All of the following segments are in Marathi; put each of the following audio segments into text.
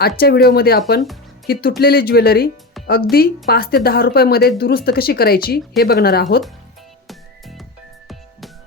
आजच्या व्हिडिओमध्ये आपण ही तुटलेली ज्वेलरी अगदी पाच ते दहा रुपयामध्ये दुरुस्त कशी करायची हे बघणार आहोत.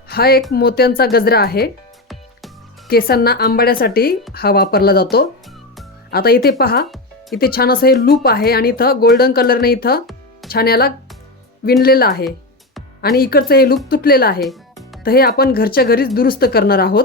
हा एक मोत्यांचा गजरा आहे. केसांना आंबाड्यासाठी हा वापरला जातो. आता इथे पहा इथे छान असं हे लूप आहे आणि इथं गोल्डन कलरने इथं छान याला विणलेलं आहे. आणि इकडचं हे लूप तुटलेलं आहे. तर हे आपण घरच्या घरीच दुरुस्त करणार आहोत.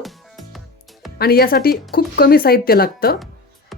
आणि यासाठी खूप कमी साहित्य लागतं.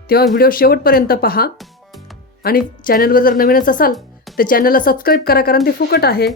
तेव्हा व्हिडिओ शेवटपर्यंत पहा. आणि चॅनलवर जर नवीनच असाल तर चॅनलला सबस्क्राईब करा कारण ते फुकट आहे.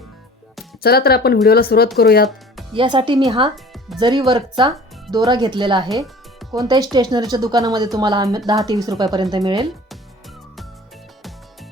चला तर आपण व्हिडिओला सुरुवात करूयात. यासाठी मी हा जरी वर्कचा दोरा घेतलेला आहे. कोणत्याही स्टेशनरीच्या दुकानामध्ये तुम्हाला हा दहा ते वीस रुपयापर्यंत मिळेल.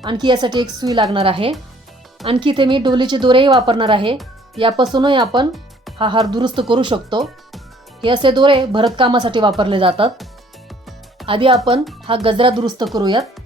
आणखी यासाठी एक सुई लागणार आहे. आणखी इथे मी डोलीचे दोरेही वापरणार आहे. यापासूनही आपण हा हार दुरुस्त करू शकतो. हे असे दोरे भरतकामासाठी वापरले जातात. आधी आपण हा गजरा दुरुस्त करूयात.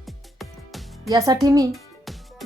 यासाठी मी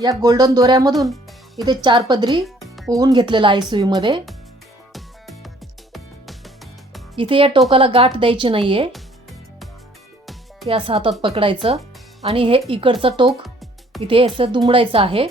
या गोल्डन दोऱ्यामधून इथे चार पदरी ओवून घेतलेला आहे सुईमध्ये. इथे या टोकाला गाठ द्यायची नाही आहे ते असं हातात पकडायचं आणि हे इकडचं टोक इथे असं दुमडायचं आहे.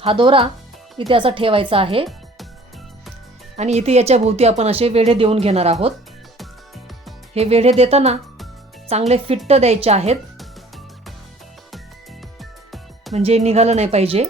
हा दोरा इथे असा ठेवायचा आहे. आणि इथे याच्या भोवती आपण असे वेढे देऊन घेणार आहोत. हे वेढे देताना चांगले फिट्ट द्यायचे आहेत. म्हणजे निघालं नाही पाहिजे.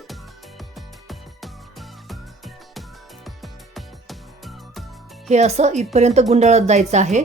हे असं इथपर्यंत गुंडाळत जायचं आहे.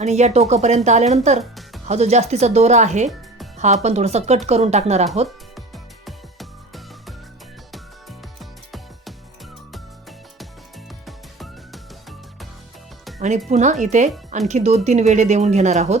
आणि या टोकापर्यंत आल्यानंतर हा जो जास्तीचा दोरा आहे हा आपण थोडासा कट करून टाकणार आहोत. आणि पुन्हा इथे आणखी दोन तीन वेळे देऊन घेणार आहोत.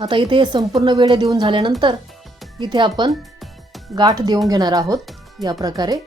आता इथे संपूर्ण वेळे देऊन झाल्यानंतर इथे आपण गाठ देऊन घेणार आहोत या प्रकारे.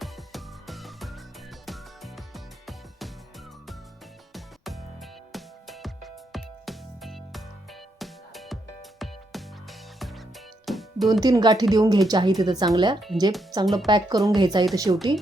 दोन तीन गाठी देऊन घ्यायच्या आहेत इथं चांगल्या म्हणजे चांगलं पॅक करून घ्यायचं आहे इथं शेवटी.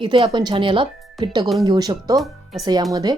इथे आपण छान याला फिट्ट करून घेऊ शकतो असं यामध्ये.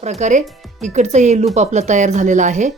प्रकारे इकडचं हे लूप आपलं तयार झालेलं आहे.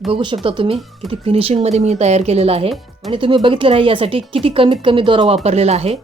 बघू शकता तुम्ही किती फिनिशिंगमध्ये मी तयार केलेलं आहे. आणि तुम्ही बघितलेलं आहे यासाठी किती कमीत कमी दोरा वापरलेला आहे.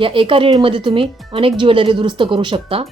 या एका रेळीमध्ये तुम्ही अनेक ज्वेलरी दुरुस्त करू शकता.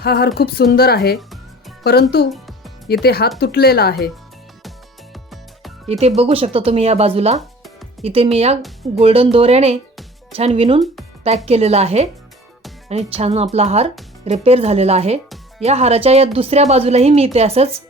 हा हार खूप सुंदर आहे. परंतु इथे हात तुटलेला आहे. इथे बघू शकता तुम्ही या बाजूला. इथे मी या गोल्डन दोऱ्याने छान विणून पॅक केलेला आहे. आणि छान आपला हार रिपेअर झालेला आहे. या हाराच्या या दुसऱ्या बाजूलाही मी ते असंच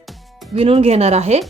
विणून घेणार आहे.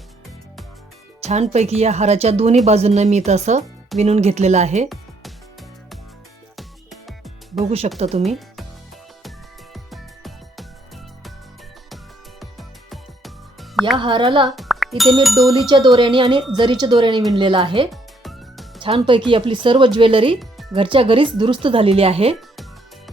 छानपैकी या हाराच्या दोन्ही बाजूंना मी तसं विणून घेतलेलं आहे. बघू शकता तुम्ही. या हाराला इथे मी डोलीच्या दोऱ्याने आणि जरीच्या दोऱ्याने विणलेला आहे. छानपैकी आपली सर्व ज्वेलरी घरच्या घरीच दुरुस्त झालेली आहे.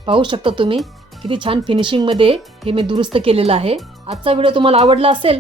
पाहू शकता तुम्ही. किती छान फिनिशिंगमध्ये हे मी दुरुस्त केलेलं आहे. आजचा व्हिडिओ तुम्हाला आवडला असेल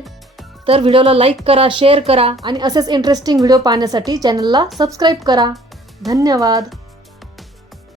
तर व्हिडिओला लाईक करा शेअर करा आणि असेच इंटरेस्टिंग व्हिडिओ पाहण्यासाठी चॅनलला सबस्क्राईब करा. धन्यवाद.